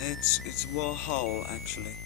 it's it's Warhol actually.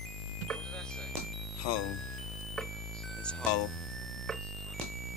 What did I say? Hole. It's Hull.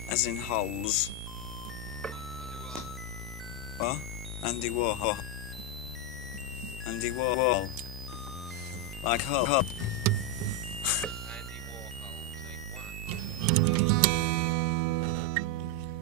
As in holes. What? Andy Warhol. Andy Warhol. Like Hull. Hull. Andy Warhol, take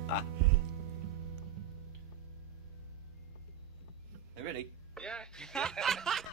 one. Ready? Yeah.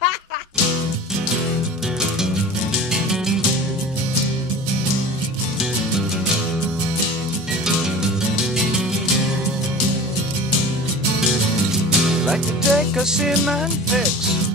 Like to take a cement fix,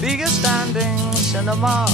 bigger standing cinema.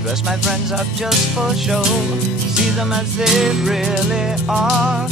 Dress my friends up just for show, see them as they really are.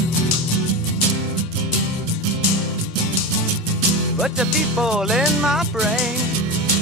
But the people in my brain,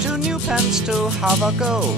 two new pens to have a go.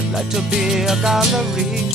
I'd like to be a gallery,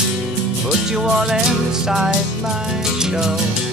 put you all inside my show.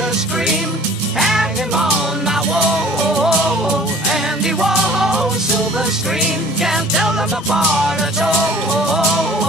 A scream, hang him on my wall. Andy Warhol, silver screen, can't tell them apart at all.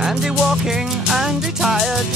Andy walking, Andy tired,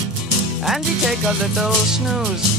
Andy take a little snooze.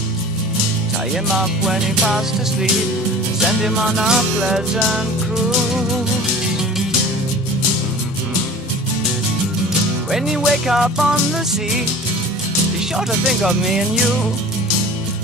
Tie him up when he fast asleep, send him on a pleasant cruise. When you wake up on the sea, be sure to think of me and you.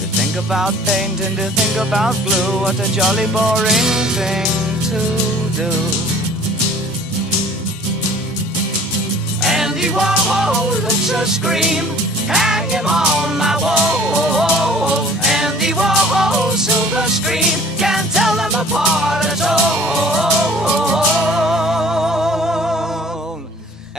To think about paint and to think about glue, what a jolly boring thing to do. Andy Warhol looks a scream,